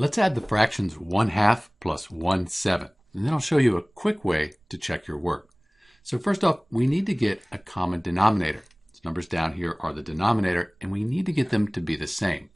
Let's add the fractions 1 half plus 1 seventh, and then I'll show you a quick way to check your work. So first off, we need to get a common denominator. These numbers down here are the denominator, and we need to get them to be the same.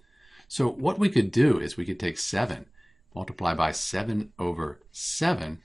So what we could do is we could take 7, multiply by 7 over 7,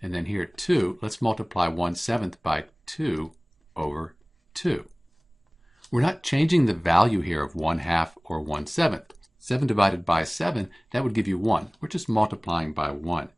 and then here 2, let's multiply 1 seventh by 2 over 2. We're not changing the value here of 1 half or 1 seventh. 7 divided by 7, that would give you 1. We're just multiplying by 1.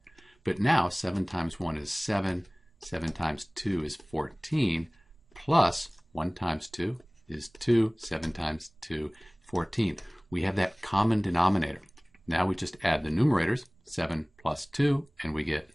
But now 7 times 1 is 7, 7 times 2 is 14, plus 1 times 2 is 2, 7 times 2, 14. We have that common denominator. Now we just add the numerators, 7 plus 2, and we get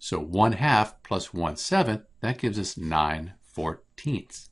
so 1 half plus 1 seventh, that gives us 9 fourteenths.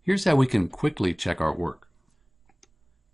Here's how we can quickly check our work.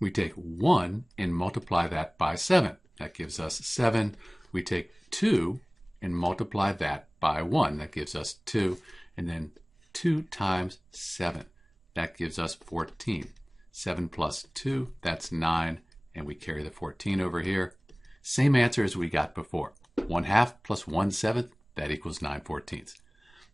We take 1 and multiply that by 7. That gives us 7. We take 2 and multiply that by 1. That gives us 2. And then 2 times 7. That gives us 14. 7 plus 2, that's 9. And we carry the 14 over here. Same answer as we got before. 1 half plus 1 seventh, that equals 9 fourteenths.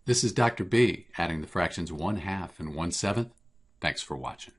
This is Dr. B adding the fractions 1 half and 1 seventh. Thanks for watching.